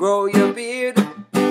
Grow your beard,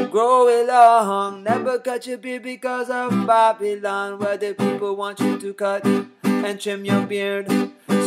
grow it long. Never cut your beard because of Babylon, where the people want you to cut and trim your beard.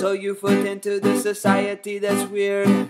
So you fit into the society that's weird.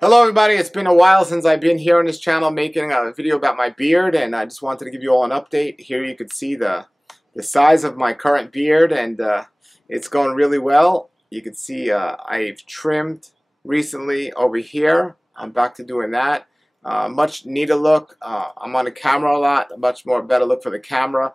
Hello everybody, it's been a while since I've been here on this channel making a video about my beard and I just wanted to give you all an update. Here you can see the, the size of my current beard and uh, it's going really well. You can see uh, I've trimmed recently over here. I'm back to doing that. Uh, much neater look. Uh, I'm on the camera a lot, a much more better look for the camera.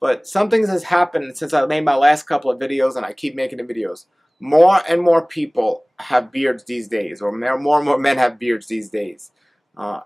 But some things has happened since I made my last couple of videos and I keep making the videos. More and more people have beards these days, or more and more men have beards these days. Uh,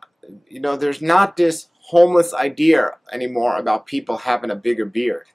you know, there's not this homeless idea anymore about people having a bigger beard.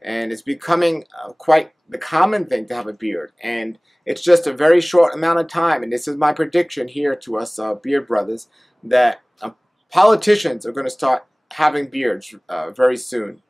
And it's becoming uh, quite the common thing to have a beard. And it's just a very short amount of time, and this is my prediction here to us uh, beard brothers, that uh, politicians are going to start having beards uh, very soon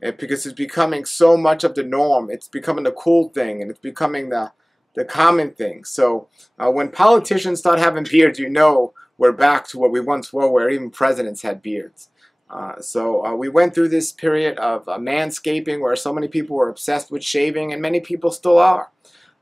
because it's becoming so much of the norm. It's becoming the cool thing, and it's becoming the the common thing. So uh, when politicians start having beards, you know we're back to what we once were, where even presidents had beards. Uh, so uh, we went through this period of uh, manscaping, where so many people were obsessed with shaving, and many people still are.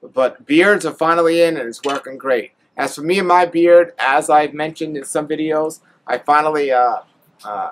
But beards are finally in, and it's working great. As for me and my beard, as I've mentioned in some videos, I finally uh, uh,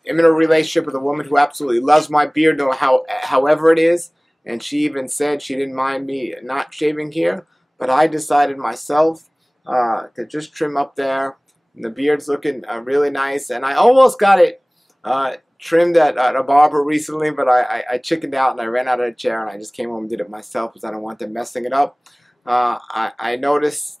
am in a relationship with a woman who absolutely loves my beard, no how however it is, and she even said she didn't mind me not shaving here, but I decided myself uh, to just trim up there. And the beard's looking uh, really nice, and I almost got it uh, trimmed at, at, a barber recently, but I, I, I, chickened out and I ran out of the chair, and I just came home and did it myself because I don't want them messing it up. Uh, I, I noticed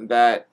that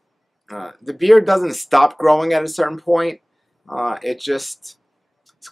uh, the beard doesn't stop growing at a certain point. Uh, it just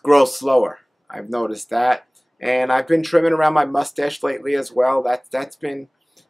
grows slower. I've noticed that. And I've been trimming around my mustache lately as well. That, that's been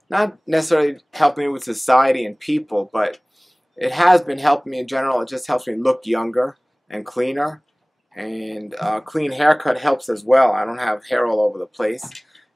not necessarily helping me with society and people, but it has been helping me in general. It just helps me look younger and cleaner. And uh, clean haircut helps as well. I don't have hair all over the place.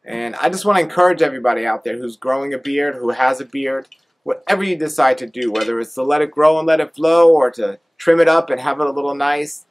And I just want to encourage everybody out there who's growing a beard, who has a beard, whatever you decide to do, whether it's to let it grow and let it flow or to trim it up and have it a little nice,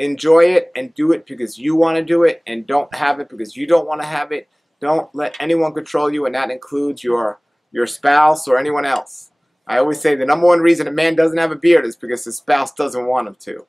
enjoy it and do it because you want to do it and don't have it because you don't want to have it. Don't let anyone control you and that includes your your spouse or anyone else. I always say the number one reason a man doesn't have a beard is because his spouse doesn't want him to.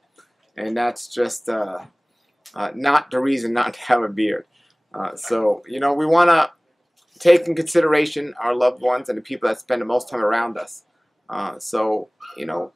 And that's just uh, uh, not the reason not to have a beard. Uh, so, you know, we want to take in consideration our loved ones and the people that spend the most time around us. Uh, so, you know,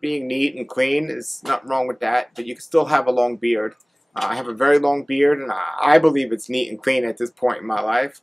being neat and clean is not wrong with that, but you can still have a long beard. Uh, I have a very long beard, and I, I, believe it's neat and clean at this point in my life.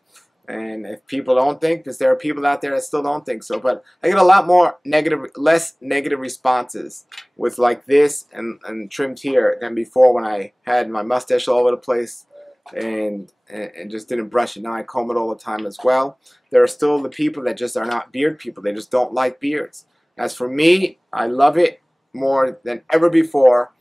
And if people don't think, because there are people out there that still don't think so, but I get a lot more negative, less negative responses with like this and, and trimmed here than before when I had my mustache all over the place and, and, just didn't brush it. Now I comb it all the time as well. There are still the people that just are not beard people. They just don't like beards. As for me, I love it more than ever before,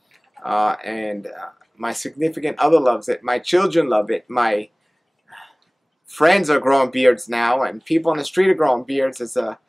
uh, and uh, my significant other loves it. My children love it. My friends are growing beards now, and people on the street are growing beards. It's a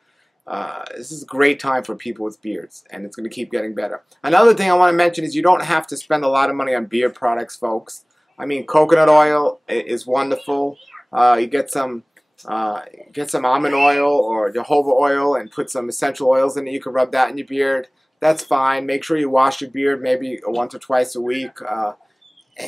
uh, this is a great time for people with beards, and it's going to keep getting better. Another thing I want to mention is you don't have to spend a lot of money on beard products, folks. I mean, coconut oil is wonderful. Uh, you get some uh, get some almond oil or jojoba oil and put some essential oils in it. You can rub that in your beard. That's fine. Make sure you wash your beard maybe once or twice a week. Uh,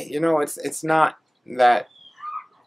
you know, it's it's not that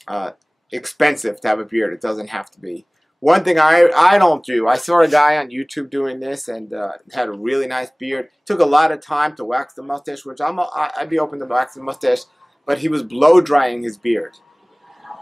uh, expensive to have a beard. It doesn't have to be. One thing I, I don't do, I saw a guy on YouTube doing this and uh, had a really nice beard. Took a lot of time to wax the mustache, which I'm a, I'd be open to waxing the mustache, but he was blow drying his beard.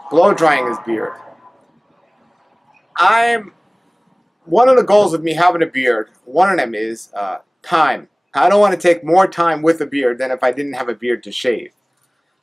Blow drying his beard. I'm one of the goals of me having a beard. One of them is uh, time. I don't want to take more time with a beard than if I didn't have a beard to shave.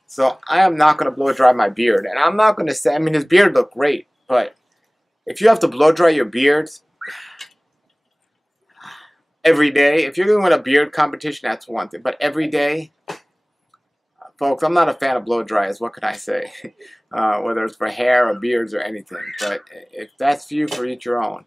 So I am not going to blow dry my beard, and I'm not going to say. I mean, his beard looked great, but if you have to blow dry your beard every day, if you're going to win a beard competition, that's one thing. But every day, folks, I'm not a fan of blow dryers. What can I say? Uh, whether it's for hair or beards or anything. But if that's for you, for each your own.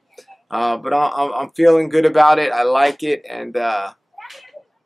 Uh, but I'm, I'm feeling good about it. I like it, and uh,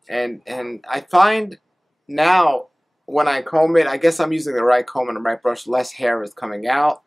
and and I find now when I comb it, I guess I'm using the right comb and the right brush. Less hair is coming out,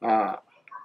uh,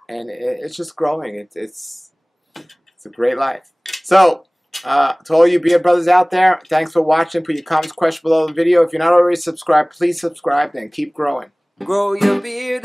and it, it's just growing. It's it's it's a great life. So. Uh, to all you beard brothers out there, thanks for watching. Put your comments, question below the video. If you're not already subscribed, please subscribe and keep growing. Grow your beard,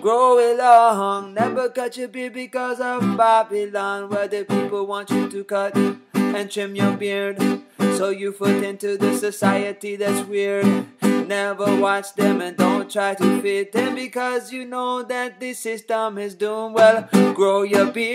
grow it long. Never cut your beard because of Babylon, where the people want you to cut and trim your beard. So you fit into the society that's weird. Never watch them and don't try to fit in because you know that the system is doomed. Well, grow your beard.